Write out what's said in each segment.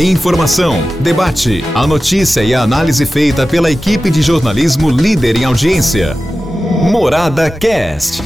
Informação, debate, a notícia e a análise feita pela equipe de jornalismo líder em audiência. Morada Cast.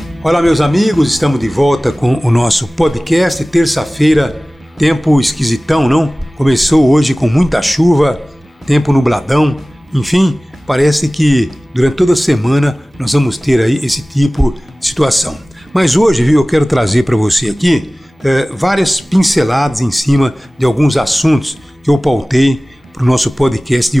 Olá, meus amigos, estamos de volta com o nosso podcast. Terça-feira, tempo esquisitão, não? Começou hoje com muita chuva, tempo nubladão, enfim, parece que durante toda a semana nós vamos ter aí esse tipo de situação. Mas hoje, viu, eu quero trazer para você aqui é, várias pinceladas em cima de alguns assuntos que eu pautei para o nosso podcast de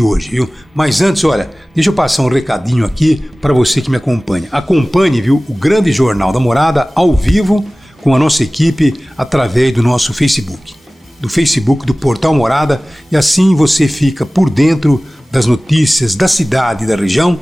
hoje, viu? Mas antes, olha, deixa eu passar um recadinho aqui para você que me acompanha. Acompanhe, viu, o Grande Jornal da Morada ao vivo com a nossa equipe através do nosso Facebook, do Facebook do Portal Morada, e assim você fica por dentro das notícias da cidade e da região,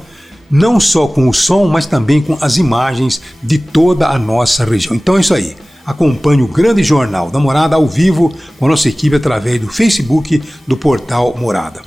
não só com o som, mas também com as imagens de toda a nossa região. Então é isso aí. Acompanhe o grande jornal da Morada ao vivo com a nossa equipe através do Facebook do portal Morada.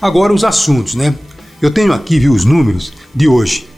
Agora os assuntos, né? Eu tenho aqui, viu, os números de hoje.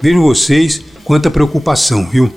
Vejam vocês quanta preocupação, viu?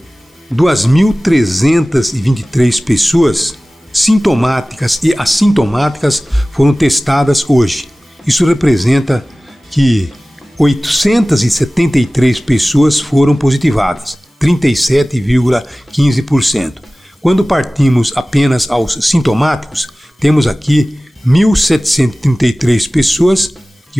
2.323 pessoas sintomáticas e assintomáticas foram testadas hoje. Isso representa que 873 pessoas foram positivadas. 37,15%. Quando partimos apenas aos sintomáticos, temos aqui 1.733 pessoas que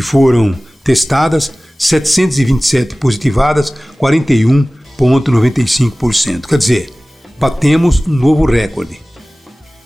foram testadas, 727 positivadas, 41,95%. Quer dizer, batemos um novo recorde.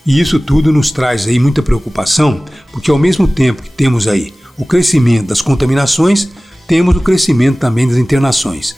E isso tudo nos traz aí muita preocupação, porque ao mesmo tempo que temos aí o crescimento das contaminações, temos o crescimento também das internações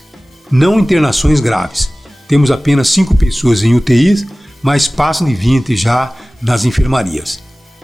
não internações graves. Temos apenas 5 pessoas em UTIs, mas passam de 20 já nas enfermarias,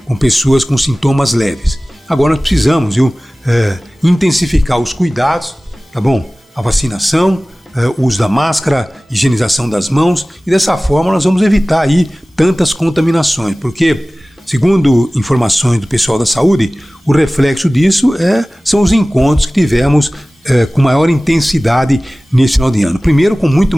com pessoas com sintomas leves. Agora nós precisamos viu, é, intensificar os cuidados, tá bom? A vacinação, é, o uso da máscara, higienização das mãos e dessa forma nós vamos evitar aí tantas contaminações, porque segundo informações do pessoal da saúde, o reflexo disso é, são os encontros que tivemos é, com maior intensidade nesse final de ano. Primeiro, com muito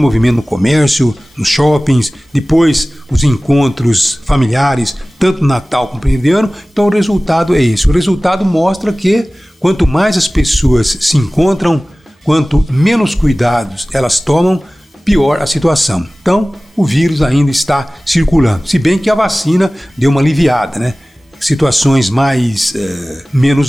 movimento no comércio, nos shoppings, depois os encontros familiares, tanto Natal como no de ano. Então, o resultado é esse. O resultado mostra que quanto mais as pessoas se encontram, quanto menos cuidados elas tomam, pior a situação. Então, o vírus ainda está circulando. Se bem que a vacina deu uma aliviada, né? Situações mais é, menos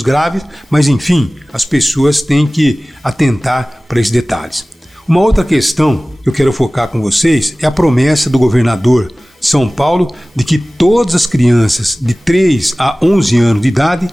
graves, mas enfim, as pessoas têm que atentar para esses detalhes. Uma outra questão que eu quero focar com vocês é a promessa do governador de São Paulo de que todas as crianças de 3 a 11 anos de idade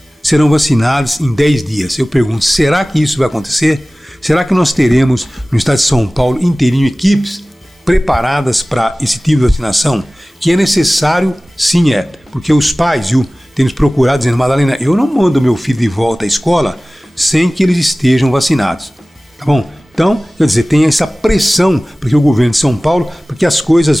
serão vacinadas em 10 dias. Eu pergunto, será que isso vai acontecer? Será que nós teremos no estado de São Paulo inteirinho equipes preparadas para esse tipo de vacinação? Que é necessário, sim é, porque os pais viu, têm nos procurado dizendo, Madalena, eu não mando meu filho de volta à escola sem que eles estejam vacinados. Tá bom? Então, quer dizer, tem essa pressão porque o governo de São Paulo, para que as coisas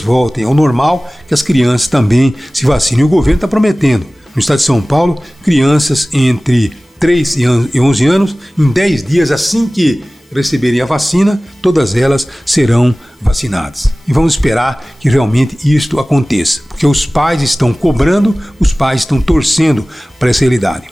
voltem ao normal, que as crianças também se vacinem. O governo está prometendo, no estado de São Paulo, crianças entre 3 e 11 anos, em 10 dias, assim que receberem a vacina, todas elas serão vacinadas. E vamos esperar que realmente isto aconteça, porque os pais estão cobrando, os pais estão torcendo para essa realidade.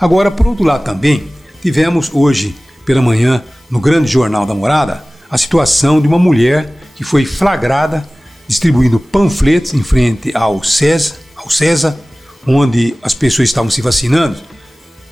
Agora, por outro lado também, tivemos hoje pela manhã, no grande jornal da Morada, a situação de uma mulher que foi flagrada distribuindo panfletos em frente ao César, ao César onde as pessoas estavam se vacinando,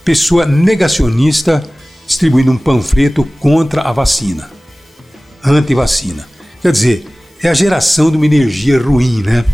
pessoa negacionista distribuindo um panfleto contra a vacina, anti-vacina. Quer dizer, é a geração de uma energia ruim, né?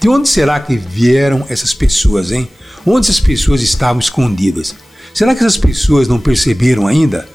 De onde será que vieram essas pessoas, hein? Onde essas pessoas estavam escondidas? Será que essas pessoas não perceberam ainda?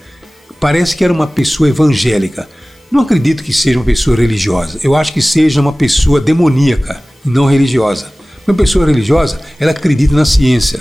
Parece que era uma pessoa evangélica. Não acredito que seja uma pessoa religiosa. Eu acho que seja uma pessoa demoníaca não religiosa. Uma pessoa religiosa, ela acredita na ciência,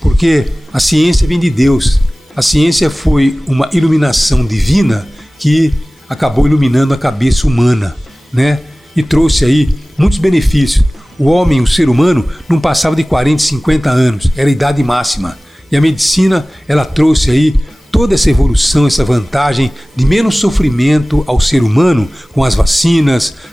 porque a ciência vem de Deus. A ciência foi uma iluminação divina que acabou iluminando a cabeça humana, né? E trouxe aí muitos benefícios. O homem, o ser humano, não passava de 40, 50 anos, era a idade máxima. E a medicina, ela trouxe aí toda essa evolução, essa vantagem de menos sofrimento ao ser humano com as vacinas,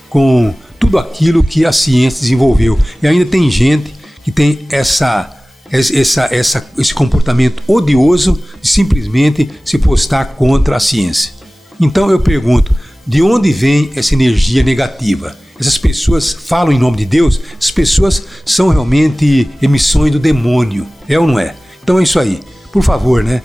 com tudo aquilo que a ciência desenvolveu. E ainda tem gente que tem essa, essa, essa, esse comportamento odioso de simplesmente se postar contra a ciência. Então eu pergunto: de onde vem essa energia negativa? Essas pessoas falam em nome de Deus? Essas pessoas são realmente emissões do demônio, é ou não é? Então é isso aí. Por favor, né?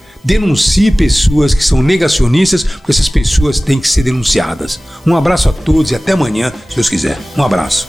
Denuncie pessoas que são negacionistas, porque essas pessoas têm que ser denunciadas. Um abraço a todos e até amanhã, se Deus quiser. Um abraço.